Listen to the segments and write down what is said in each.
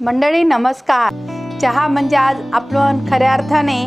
मंडळी नमस्कार. चहा म्हणजे आज आपण खऱ्या अर्थाने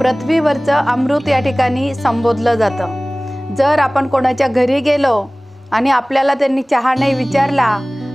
पृथ्वीवरचं अमृत या ठिकाणी संबोधलं जातं. जर आपण कोणाच्या घरी गेलो आणि आपल्याला त्यांनी चहा नाही विचारला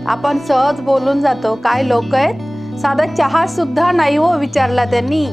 आपण सहज बोलून जातो काय लोक आहेत? साधा चहासुद्धा नाही हो विचारला त्यांनी.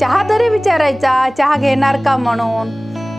चहा तरी विचारायचा चहा घेणार का म्हणून?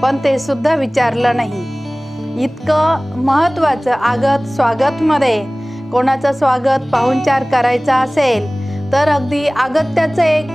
पण ते सुद्धा विचारलं नाही. इतकं महत्त्वाचं आगत स्वागतमध्ये कोणाचं स्वागत पाहुणचार करायचा असेल तर अगदी अगत्याचं एक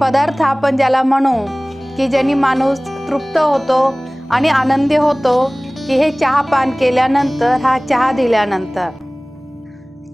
पदार्थ आपण ज्याला म्हणू की ज्यांनी माणूस तृप्त होतो आणि आनंदी होतो की हे चहा पान केल्यानंतर हा चहा दिल्यानंतर.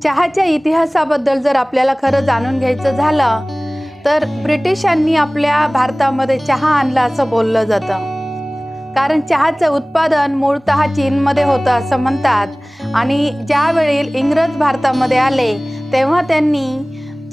चहाच्या इतिहासाबद्दल जर आपल्याला खरं जाणून घ्यायचं झालं तर ब्रिटिशांनी आपल्या भारतामध्ये चहा आणला असं बोललं जातं. कारण चहाचं उत्पादन मूळतः चीनमध्ये होतं असं म्हणतात. आणि ज्यावेळी इंग्रज भारतामध्ये आले तेव्हा त्यांनी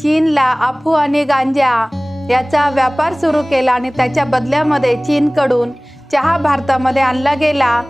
चीनला अफू आणि गांजा याचा व्यापार सुरू केला आणि त्याच्या बदल्यामध्ये चीनकडून चहा भारतामध्ये आणला गेला.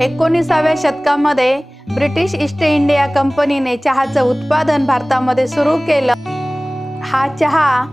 एकोणीसाव्या शतकामध्ये ब्रिटिश ईस्ट इंडिया कंपनीने चहाचं उत्पादन भारतामध्ये सुरू केलं. हा चहा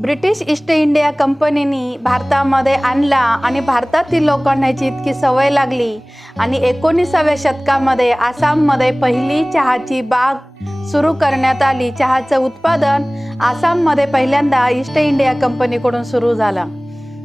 ब्रिटिश ईस्ट इंडिया कंपनीने भारतामध्ये आणला आणि भारतातील लोकांना याची इतकी सवय लागली. आणि एकोणीसाव्या शतकामध्ये आसाममध्ये पहिली चहाची बाग सुरू करण्यात आली. चहाचं उत्पादन आसाममध्ये पहिल्यांदा ईस्ट इंडिया कंपनीकडून सुरू झालं.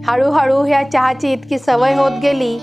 हळूहळू ह्या चहाची इतकी सवय होत गेली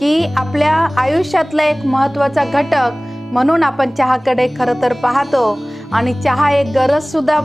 की आपल्या आयुष्यातला एक महत्त्वाचा घटक म्हणून आपण चहाकडे खरं तर पाहतो. आणि चहा एक गरजसुद्धा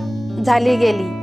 झाली गेली.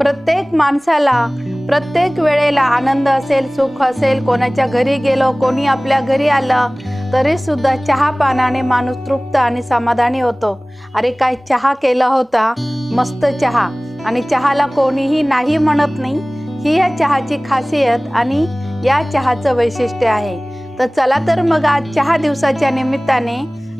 प्रत्येक माणसाला प्रत्येक वेळेला आनंद असेल सुख असेल कोणाच्या घरी गेलो कोणी आपल्या घरी आलं तरी सुद्धा चहा पानाने माणूस तृप्त आणि समाधानी होतो. अरे काय चहा केला होता? मस्त चहा. आणि चहाला कोणीही नाही म्हणत नाही ही या चहाची खासियत आणि या चहाचं वैशिष्ट्य आहे. तर चला तर मग आज चहा दिवसाच्या निमित्ताने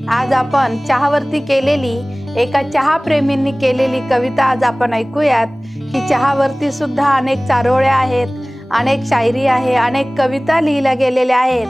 आज आपण चहावरती केलेली एका चहाप्रेमींनी केलेली कविता आज आपण ऐकूयात. की चहावरती सुद्धा अनेक चारोळ्या आहेत अनेक शायरी आहे अनेक कविता लिहिल्या गेलेल्या आहेत.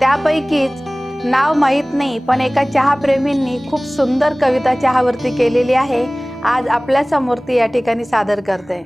त्यापैकीच नाव माहीत नाही पण एका चहाप्रेमींनी खूप सुंदर कविता चहावरती केलेली आहे आज आपल्यासमोर ती या ठिकाणी सादर करते.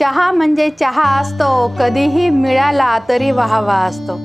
चहा म्हणजे चहा असतो कधीही मिळाला तरी वाहवा असतो.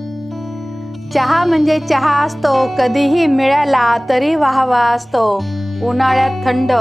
चहा म्हणजे चहा असतो कधीही मिळाला तरी वाहवा असतो. उन्हाळ्यात थंड.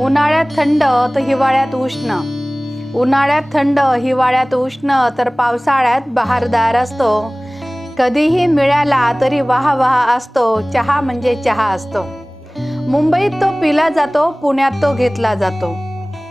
उन्हाळ्यात थंड तर हिवाळ्यात उष्ण. उन्हाळ्यात थंड हिवाळ्यात उष्ण तर पावसाळ्यात बहारदार असतो. कधीही मिळाला तरी वाह वाह असतो. चहा म्हणजे चहा असतो. मुंबईत तो पिला जातो पुण्यात तो घेतला जातो.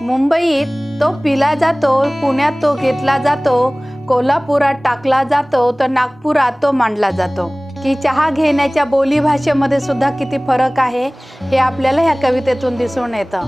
मुंबईत तो पिला जातो पुण्यात तो घेतला जातो. कोल्हापुरात टाकला जातो तर नागपुरात तो मांडला जातो. की चहा घेण्याच्या बोलीभाषेमध्ये सुद्धा किती फरक आहे हे आपल्याला ह्या कवितेतून दिसून येतं.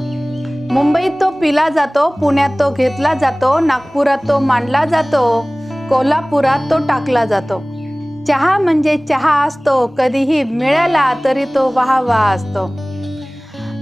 मुंबईत तो पिला जातो पुण्यात तो घेतला जातो नागपुरात तो मांडला जातो कोल्हापुरात तो टाकला जातो. चहा म्हणजे चहा असतो कधीही मिळाला तरी तो वाहवा वाह असतो.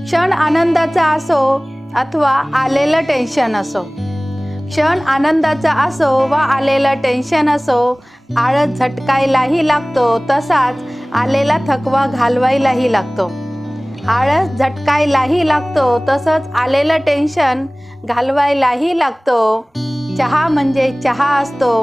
क्षण आनंदाचा असो अथवा आलेलं टेन्शन असो. क्षण आनंदाचा असो वा आलेलं टेन्शन असो आळस झटकायलाही लागतो तसाच आलेला थकवा घालवायलाही लागतो. आळस झटकायलाही लागतो तसंच आलेलं टेन्शन घालवायलाही लागतो. चहा म्हणजे चहा असतो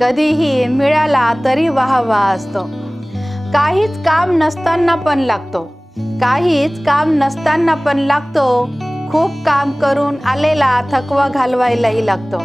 कधीही मिळाला तरी वाहवा असतो. काहीच काम नसताना पण लागतो. काहीच काम नसताना पण लागतो. खूप काम करून आलेला थकवा घालवायलाही लागतो.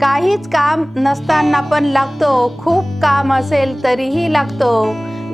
काहीच काम नसताना पण लागतो. खूप काम असेल तरीही लागतो.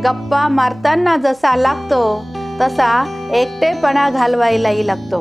गप्पा मारताना जसा लागतो तसा एकटेपणा घालवायलाही लागतो.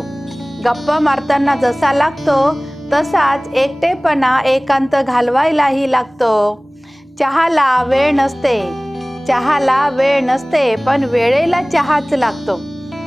गप्पा मारताना जसा लागतो तसाच एकटेपणा एकांत घालवायलाही लागतो. चहाला वेळ नसते. चहाला वेळ नसते पण वेळेला चहाच लागतो.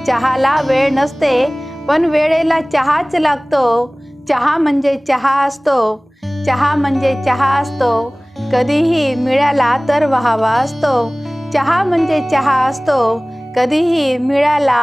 चहाला वेळ नसते पण वेळेला चहाच लागतो. चहा म्हणजे चहा असतो. चहा म्हणजे चहा असतो. कधीही मिळाला तर व्हावा असतो. चहा म्हणजे चहा असतो. कधीही मिळाला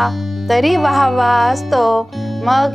तरी व्हावा असतो. मग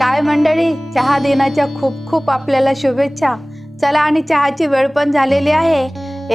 काय मंडळी चहा दिनाच्या खूप खूप आपल्याला शुभेच्छा. चला आणि चहाची वेळ पण झालेली आहे.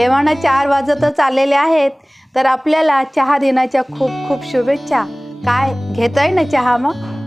एव्हाना चार वाजतच आलेले आहेत. तर आपल्याला चहा दिनाच्या खूप खूप शुभेच्छा. काय घेताय ना चहा मग?